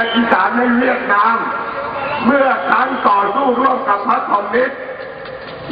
อีสานในเวียดนาม เมื่อครั้งต่อสู้ร่วมกับพรรคคอมมิวนิสต์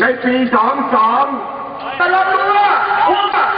ในปี 22 ตลอดเมื่อ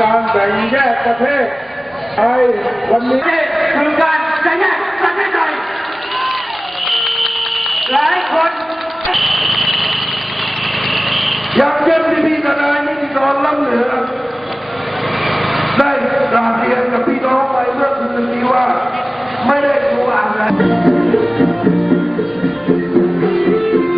การแบ่งแยกประเทศไทยวันนี้คือการแบ่งแยกประเทศไทยหลายคนอยากเยี่ยมที่พี่ทนายนิติกรล้ำเหลือ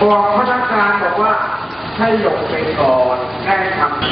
บอกพนักงานบอกว่าให้หลบไปก่อนแค่ทำเ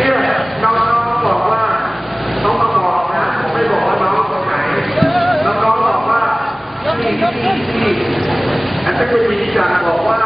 นี่ยน้องๆบอกว่าน้องมาบอกนะผมไม่บอกว่าน้องคนไหนน้องๆบอกว่าที่ที่ที่ อันนี้มีการบอกว่า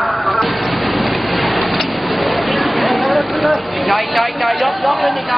ใจใจใจยกยกเลยนี่ใจ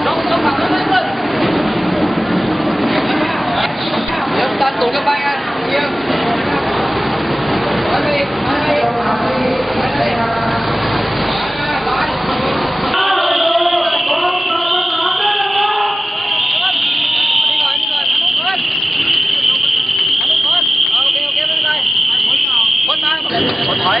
ถอย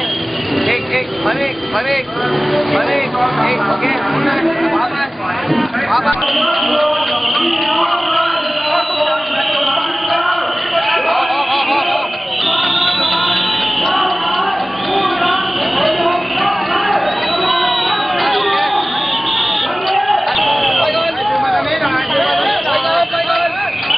เอกเอกถอยเอกถอยเอกถอยเอกเอก